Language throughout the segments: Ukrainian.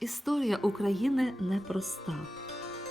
Історія України непроста.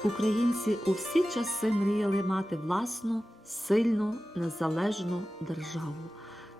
Українці у всі часи мріяли мати власну, сильну, незалежну державу.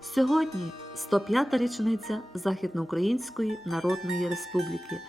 Сьогодні 105-та річниця Західноукраїнської Народної Республіки.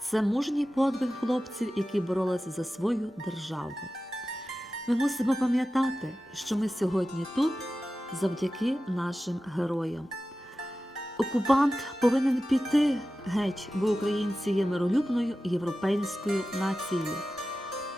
Це мужній подвиг хлопців, які боролися за свою державу. Ми мусимо пам'ятати, що ми сьогодні тут завдяки нашим героям. Окупант повинен піти геть, бо українці є миролюбною європейською нацією.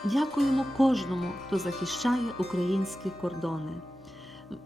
Дякуємо кожному, хто захищає українські кордони.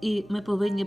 І ми повинні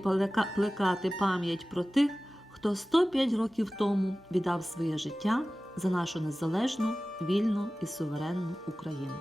плекати пам'ять про тих, хто 105 років тому віддав своє життя за нашу незалежну, вільну і суверенну Україну.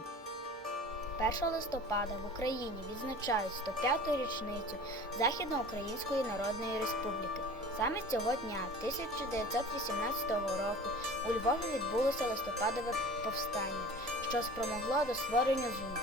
1 листопада в Україні відзначають 105-ту річницю Західноукраїнської Народної Республіки. Саме цього дня, 1918 року, у Львові відбулося листопадове повстання, що спромогло до створення ЗУН.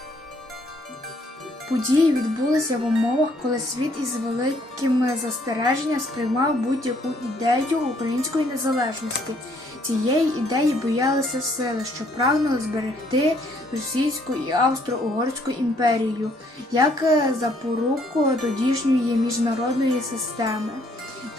Події відбулися в умовах, коли світ із великим застереженням сприймав будь-яку ідею української незалежності. Цієї ідеї боялися сили, що прагнули зберегти російську і австро-угорську імперію як е, запоруку тодішньої міжнародної системи.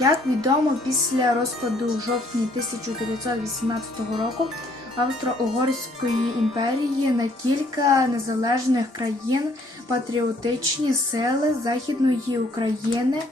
Як відомо, після розпаду в жовтні 1918 року Австро-Угорської імперії на кілька незалежних країн патріотичні сили Західної України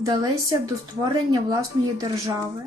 вдалися до створення власної держави.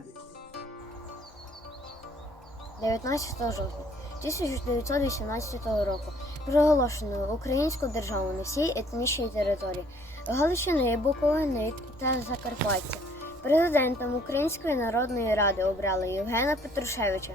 19 жовтня 1918 року проголошено українську державу на всій етнічній території Галичини, Буковини та Закарпаття. Президентом Української народної ради обрали Євгена Петрушевича.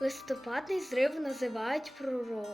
Листопадний зрив називають проривом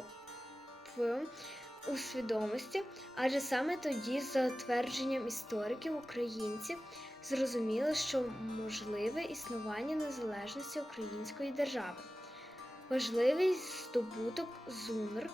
у свідомості, адже саме тоді, за твердженням істориків українців, зрозуміло, що можливе існування незалежності української держави. Важливий здобуток ЗУНР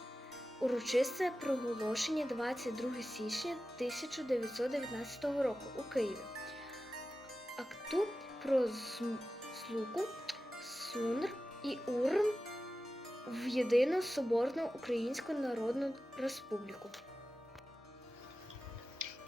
урочисте проголошення 22 січня 1919 року у Києві. Про слуку, СУНР і УРН в єдину соборну Українську Народну Республіку.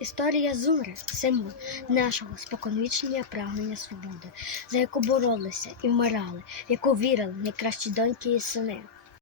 Історія Зури символ нашого споконвічення прагнення свободи, за яку боролися і вмирали, яку вірили найкращі доньки і сини.